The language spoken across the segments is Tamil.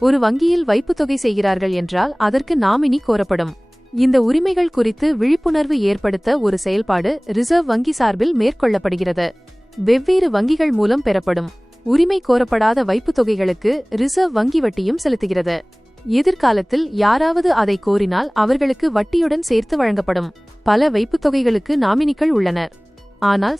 ஒரு வங்கியில் வைப்புத்தொகை செய்கிறார்கள் என்றால் அதற்கு நாமினி கோரப்படும். இந்த உரிமைகள் குறித்து விழிப்புணர்வு ஏற்படுத்த ஒரு செயல்பாடு ரிசர்வ் வங்கி சார்பில் மேற்கொள்ளப்படுகிறது. வெவ்வேறு வங்கிகள் மூலம் பெறப்படும். உரிமை கோரப்படாத வைப்புத் தொகைகளுக்கு ரிசர்வ் வங்கி வட்டியும் செலுத்துகிறது. எதிர்காலத்தில் யாராவது அதை கோரினால் அவர்களுக்கு வட்டியுடன் சேர்த்து வழங்கப்படும். பல வைப்புத்தொகைகளுக்கு நாமினிகள் உள்ளனர். ஆனால்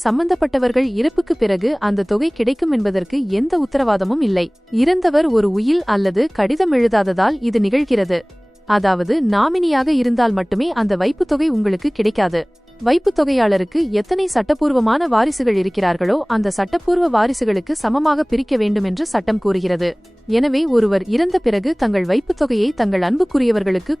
சம்பந்தப்பட்டவர்கள் இறப்புக்கு பிறகு அந்த தொகை கிடைக்கும் என்பதற்கு எந்த உத்தரவாதமும் இல்லை. இறந்தவர் ஒரு உயில் அல்லது கடிதம் எழுதாததால் இது நிகழ்கிறது. அதாவது நாமினியாக இருந்தால் மட்டுமே அந்த வைப்புத் தொகை உங்களுக்கு கிடைக்காது. வைப்புத் தொகையாளருக்கு எத்தனை சட்டப்பூர்வமான வாரிசுகள் இருக்கிறார்களோ அந்த சட்டப்பூர்வ வாரிசுகளுக்கு சமமாக பிரிக்க வேண்டும் என்று சட்டம் கூறுகிறது. எனவே ஒருவர் இறந்த பிறகு தங்கள் வைப்புத் தொகையை தங்கள் அன்புக்குரியவர்களுக்கு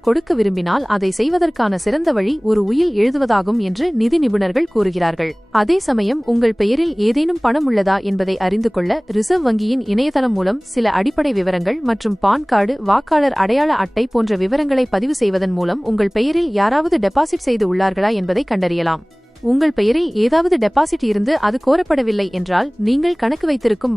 கொடுக்க விரும்பினால் அதை செய்வதற்கான சிறந்த வழி ஒரு உயில் எழுதுவதாகும் என்று நிதி நிபுணர்கள் கூறுகிறார்கள். அதே சமயம் உங்கள் பெயரில் ஏதேனும் பணம் உள்ளதா என்பதை அறிந்து கொள்ள ரிசர்வ் வங்கியின் இணையதளம் மூலம் சில அடிப்படை விவரங்கள் மற்றும் பான் கார்டு வாக்காளர் அடையாள அட்டை போன்ற விவரங்களை பதிவு செய்வதன் மூலம் உங்கள் பெயரில் யாராவது டெபாசிட் செய்து உள்ளார்களா என்பதை கண்டறியலாம். உங்கள் பெயரில் ஏதாவது டெபாசிட் இருந்து அது கோரப்படவில்லை என்றால் நீங்கள் கணக்கு வைத்திருக்கும்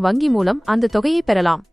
வங்கி மூலம் அந்த தொகையை பெறலாம்.